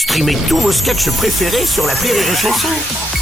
Streamez tous vos sketchs préférés sur la Rire et Chanson.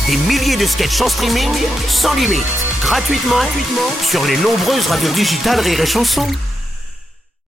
Des milliers de sketchs en streaming, sans limite, gratuitement, gratuitement sur les nombreuses radios digitales Rire et Chanson.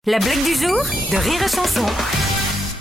La blague du jour de Rire et Chanson.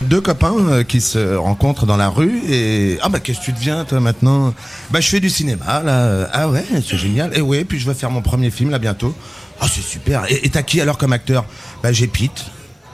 deux copains euh, qui se rencontrent dans la rue et ah bah qu'est-ce que tu deviens toi maintenant? Bah je fais du cinéma là. Ah ouais, c'est génial. Et ouais, puis je vais faire mon premier film là bientôt. Ah c'est super. Et et t'as qui alors comme acteur? Bah j'ai Pitt.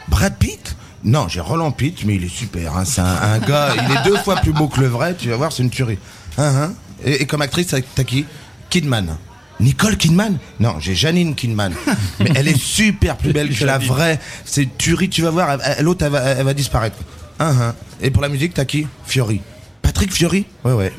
Brad Pitt? Non, j'ai Roland Pitt, mais il est super. hein. C'est un, un gars, il est deux fois plus beau que le vrai. Tu vas voir, c'est une tuerie. Hein, hein. Et, et comme actrice, t'as qui? Kidman. Nicole Kidman? Non, j'ai Janine Kidman. Mais elle est super plus belle que la vraie. C'est une tuerie, tu vas voir. elle- L'autre, elle, va- elle va disparaître. Hein, hein. Et pour la musique, t'as qui? Fiori. Patrick Fiori? Ouais, ouais.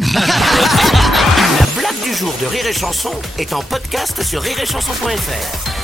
La blague du jour de Rire et Chanson est en podcast sur rireetchanson.fr.